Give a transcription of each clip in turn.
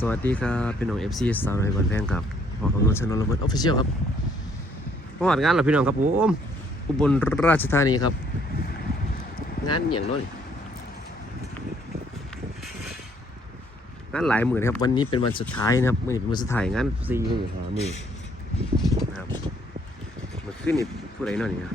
สวัสดีครับพี่น้อง FC สาวน้อยบันแพงครับพอคำนวณชนนระเบิดออฟฟิเชียลครับมาหอดงานเหรอพี่น้องครับผมอุบลราชธานีครับ งานอย่างน้อยงานหลายหมื่นครับวันนี้เป็นวันสุดท้ายนะครับมื่อนี้เป็นวันสุดท้ายงานสี่หมื่นหาหมื่นนะครับเมื่อคืนนี่ผู้ใดนอนนี่นะ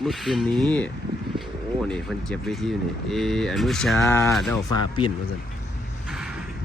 เมื่อคืนนี้โอ้นี่เพิ่นเก็บเวทีอยู่นี่เออนุชาเด้าฟ้าปิ้นว่าซั่น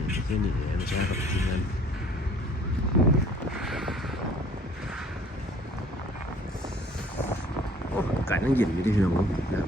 นี่นี่ไม่ใช่ครับทีมงานโอ้อากาศยังเย็นอยู่ที่เหืองนะครับ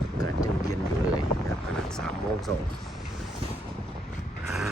อากาศยังเย็นอยู่เลยนะครับขนาดสามโมงสองอ่า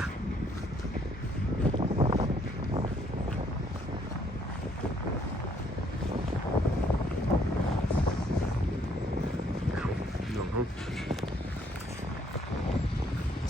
เอาพี่น้องครับ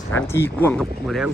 ส ถานที่กว้างครับเมื่อแรง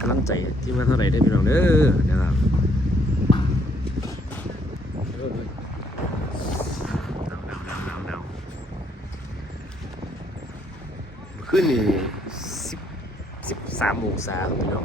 กำลังใจที่มาเท่าไหร่ได้พี่น้องเด้อนะครับหนาวขึ้นนี่สิบสิบสามองศาครับพี่น้อง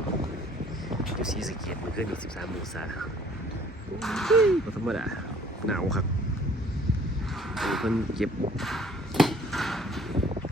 อยู่สีสเกียดมันขึ้นนี่สิบสามองศาธรรมดาหนาวครับเพิ่นเก็บ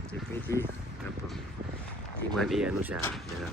เก็บไว้ที่ครับผม ทีมงานเออนุชานะครับ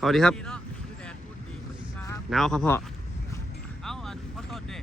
สวัสดีครับดีเนาะคือแดดพูดดีสวัสดีครับ หนาวครับพ่อเอ้าอันพ่อต้นเด็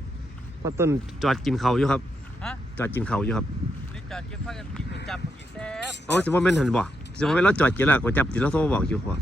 พ่อต้นจอดกินเขาวอยู่ครับฮะ จอดกินเขาวอยู่ครับนี่จอดเก็บผ้ากันกินไปจับมากินแซ่บเอาสิว่าเป็นหันบ่สิว่าเป็นเราจอดกินและก็จับกินแล้วโทรบอกอยู่พ่อ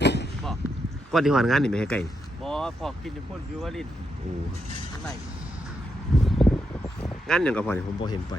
บอกก่อนที่หอนงานนี่ไม่ให้ไก่บอพอกินจะพ่นวิววาลินโอ้ข้างในงานอย่างกับพ่อนี่ผมบ่เห็นไป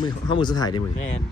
มือห้ามือสุดท้ายได้มือแมน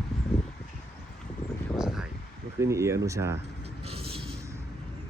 มือสุดท้ายเมื่อคืนนี้เออนุชา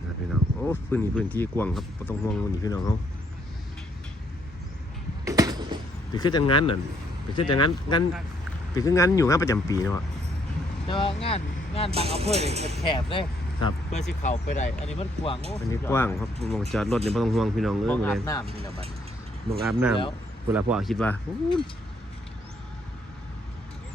นะครับพี่น้องโอ้พื้นที่พื้นที่กว้างครับบ่ต้องห่วงวันนี้พี่น้องเขาไปขึ้นจังงานนั่นไปขึ้นจังงานงานไปขึ้นงานอยู่งานประจำปีเนาะแต่ว่างานงานบางอำเภอเลยแคบๆเลยครับเพื่อสิเข้าไปได้อันนี้มันกว้างโอ้อันนี้กว้างครับมองจอดรถเนี่ยไม่ต้องห่วงพี่น้องมเอ้อยงเลอายบน้ำนี่แหละบัดมองอาบน้แล้วำเวลาพ่อคิดว่าอู้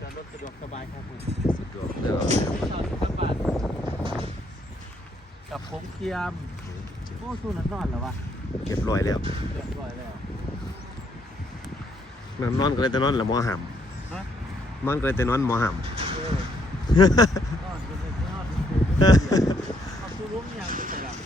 จอดรถสะดวกสบายครับมึงสะดวกเด้อจอดทั้งบ้านกับผมเทียมโอ้สู้นันนอนแล้ววะเก็บรอยแล้วเรียบร้อยแล้ว นอนนอนก็เลยแต่นอนละหมอหฮะำนอนก็เลยแต่นอนหมอหเออนอนจนเป็นนอนเอาสู้ลุ้มยังไม่ใช่หรอำ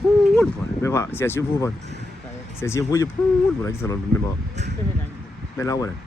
พูดบ่ไม่ว่าเสียชีวิตพูดบ่ใส่เสียชีวิตพูดอยู่พูดบ่อะไรที่สนนไม่บอกไม่เป็นไร ไม่เล่าบ่น่ะ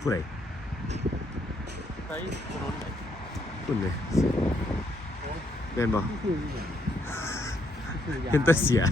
ผู้ใดใส่ถนนไหนพูดเลยแม่นบ่นี่คืออย่างนี่คือยาเป็นตาเสีย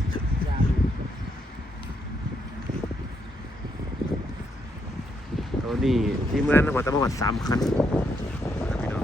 ตอนนี้ที่เมงานหัวตะมาวัดสามคันครับพี่น้อง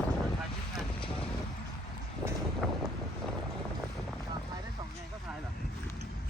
ถ่ายได้สองไงก็ถ่ายเหรอ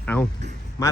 เอา มา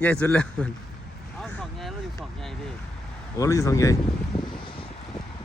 ใหญ่สุดแล้วเอาสองไงเราอยู่สองไงดิโอ้เราอยู่สองใหญ่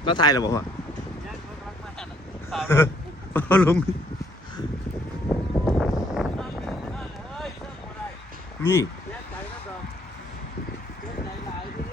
เราถ่ายแล้วบ่พ่อยักษ์มันรักมากอะสามเอาลงเฮ้ยเรื่องอะไรนี่แยกใจนะดอกแยกใจหลายดิ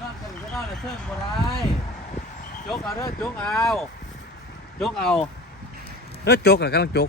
นอนกันก็นอนแต่เชิงบ่ได้จกเอาเด้อจกเอาจกเอาเฮ้ยจกเหรอกำลังจก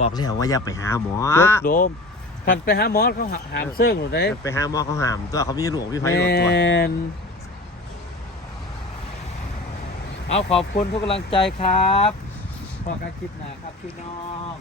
บอกแล้วว่าอย่าไปหาหมอจกโดมขันไปหาหมอเขาหามเซิ่งหรือไดไปหาหมอเขาหามตัวเขามีหลวงพี่ไฟแมหลวงตัวนเอาขอบคุณทุกกำลังใจครับพอการคิดหนาครับพี่น้อง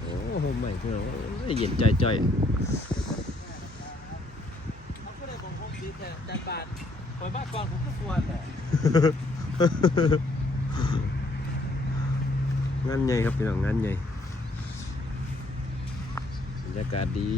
โอ้โหใหม่เพื่อนโอ้ยเย็นจ่อยจ่อยเขาก็เลยบอกผมดีแต่จันบานคอยบ้านก่อนผมก็กลัวแต่งานใหญ่ครับพี่น้องงานใหญ่บ รรยากาศดี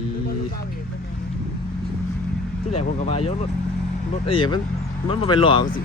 ที่แรกผมกับมายกรถรถไอ้ยมันมันมาไปหลอกสิ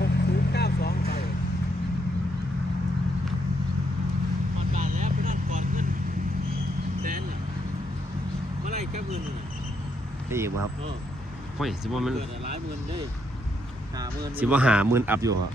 หกศูนย์เก้าสองไปก่อนบานแล้วพี่นั่นก่อนขึ้นแสนน่ะเมื่อไรแค่หมื่นน่ะไอ้เอกบ่ครับเออโอ้ยสิว่ามันเกิดหลายหมื่นเด้อหาหมื่นสิว่าหาหมื่นอัพอยู่เหรอ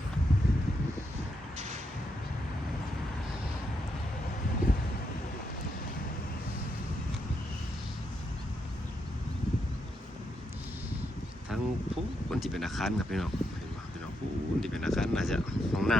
ารครับพี่น้องเห็นปะพี่น้องอู้ที่เป็นอาคารน่าจะห้องน้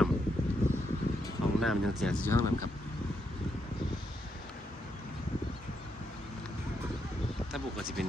ำห้องน้ำยังเสียอยู่ข้างนั้นครับถ้าบุกก็จะเป็น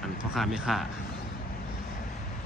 อันพ่อค้าไม่ค่า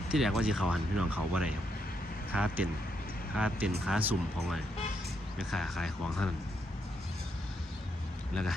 ที่แรกว่าจะเขาหันพี่น้องเขาบ่ได้ครับค่าเต็นค่าเต็นค่าสุ่มของอะไรไม่ค่าขายของเท่านั้นแล้วก็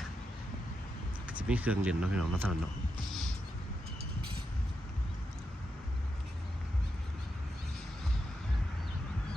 จะมีเครื่องเล่นเนาะพี่น้องเนาะเท่านั้นเนาะ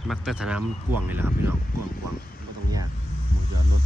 มักแต่สนามกว้างนี่แหละครับพี่น้องกว้างกว้างไม่ต้องยากหมูจอดรถ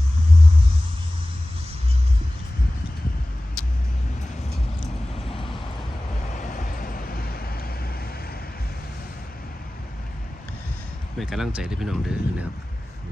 เป็นกำลังใจให้พี่น้องเด้อนะครับ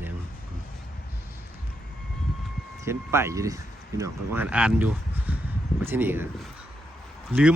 ยังเขียนป้ายอยู่ดิพี่น้องก็อ่านอ่านอยู่มาที่นี่ก็ลืม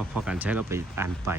พอพอการใช้เราไปอ่านไป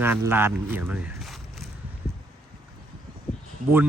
งานลานอย่างนั้นเนี่ยบุญ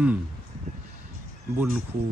บุญครู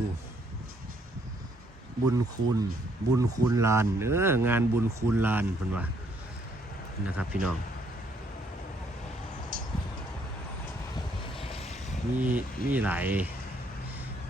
บุญคูณบุญคูณลาน เอองานบุญคูณลานเพิ่นว่านะครับพี่น้อง มีมีหลาย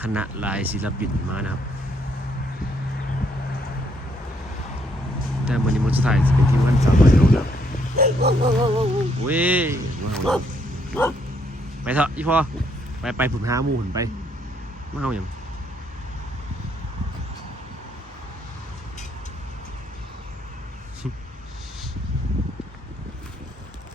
คณะหลายศิลปินมานะครับ แต่มันนี้มันสุดท้ายเป็นที่วันสาวันแล้วนะเว้ยไปเถอะอีพอไปไปผุนหาหมูหุ่นไปมาเอาอย่าง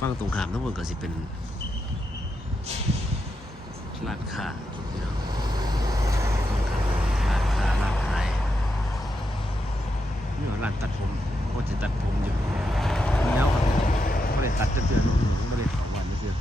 ฟังตรงขามทั้งหมดก็สิเป็น ร้านค้าพี่น้องร้านค้าร้านขายนี่ว่าร้านตัดผมก็จะตัดผมอยู่แล้วก็ได้ตัดจนเดือนไม่ได้เขาวันไม่เดือ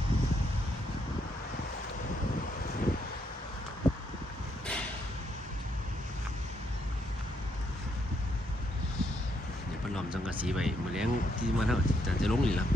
เดี๋ยวปลอมจังกะสีไปมาเลี้ยงที่มาเท่าจะจะลงอีกแล้ว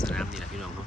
สนามนี่แหละพี่น้องเนาะ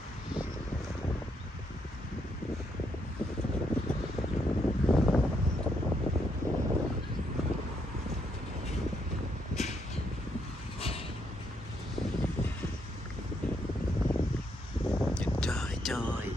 จอยจอย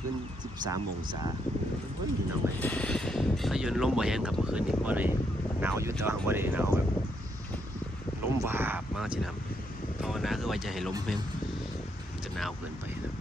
ขึ้น 13 องศาเพิ่นพี่น้องเลยเขายืนลมบ่แห้งกับเมื่อคืนนี้บ่ได้หนาวอยู่แต่ว่าบ่ได้หนาวแบบลมวาบมากจริงครับภาวนาคือว่าจะให้ล้มเพียงจะหนาวเกินไปนะ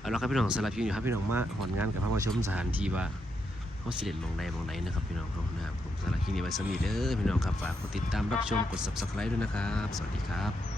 เอาละครับพี่น้องสำหรับพี่อยู่ครับพี่น้องมาหอนงานกับพระมาชมสถานที่ว่าเขาสิเด่นมองใดมองใดนะครับพี่น้องเขานะครับผมสำหรับที่นี้ไว้สมีเด้อพี่น้องครับฝากกดติดตามรับชมกด subscribe ด้วยนะครับ สวัสดีครับ